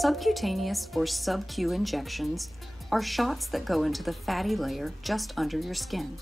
Subcutaneous or sub-Q injections are shots that go into the fatty layer just under your skin.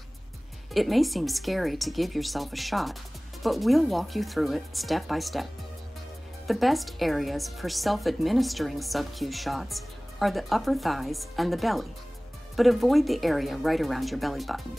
It may seem scary to give yourself a shot, but we'll walk you through it step by step. The best areas for self-administering sub-Q shots are the upper thighs and the belly, but avoid the area right around your belly button.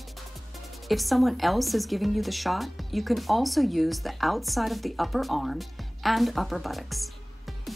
If someone else is giving you the shot, you can also use the outside of the upper arm and upper buttocks.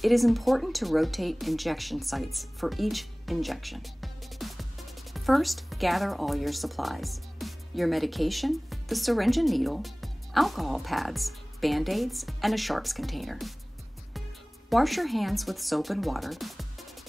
It is important to rotate injection sites for each injection. First, gather all your supplies your medication, the syringe and needle, alcohol pads, band aids, and a sharps container. Wash your hands with soap and water,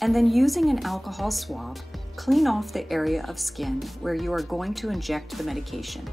and then using an alcohol swab, clean off the area of skin where you are going to inject the medication.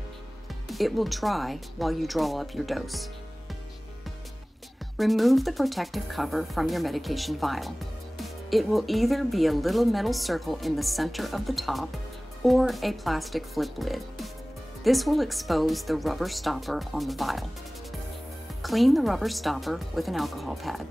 It will dry while you draw up your dose. Remove the protective cover from your medication vial. It will either be a little metal circle in the center of the top or a plastic flip lid. This will expose the rubber stopper on the vial. Clean the rubber stopper with an alcohol pad.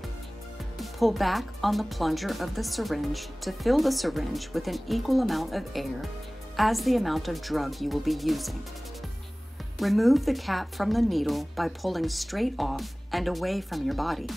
Pull back on the plunger of the syringe to fill the syringe with an equal amount of air as the amount of drug you will be using. Remove the cap from the needle by pulling straight off and away from your body.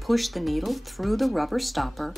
Push the needle through the rubber stopper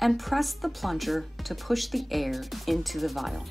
and press the plunger to push the air into the vial.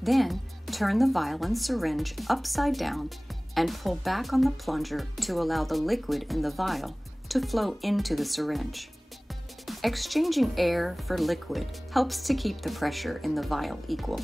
Then turn the vial and syringe upside down and pull back on the plunger to allow the liquid in the vial to flow into the syringe. Exchanging air for liquid helps to keep the pressure in the vial equal.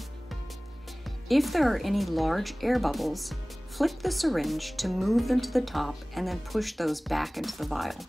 If there are any large air bubbles, flick the syringe to move them to the top and then push those back into the vial.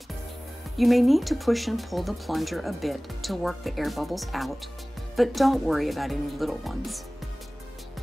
You may need to push and pull the plunger a bit to work the air bubbles out, but don't worry about any little ones.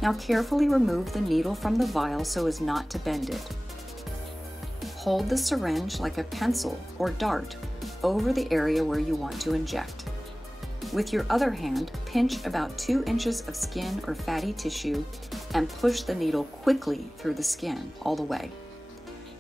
Now carefully remove the needle from the vial so as not to bend it. Hold the syringe like a pencil or dart over the area where you want to inject. With your other hand, pinch about 2 inches of skin or fatty tissue and push the needle quickly through the skin all the way.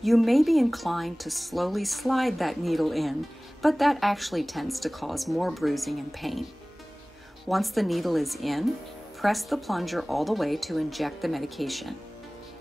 You may be inclined to slowly slide that needle in, but that actually tends to cause more bruising and pain. Once the needle is in, press the plunger all the way to inject the medication.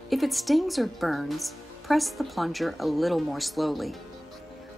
If it stings or burns, press the plunger a little more slowly.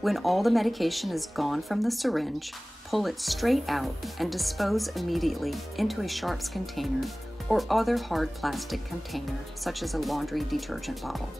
When all the medication is gone from the syringe, pull it straight out and dispose immediately into a sharps container or other hard plastic container, such as a laundry detergent bottle.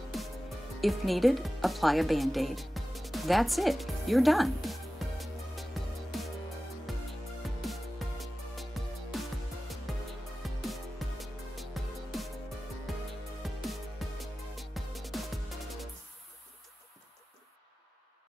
If needed, apply a band aid. That's it, you're done.